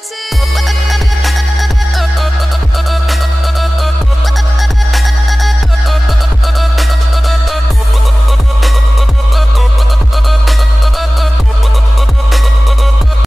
to